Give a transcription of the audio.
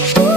Oh.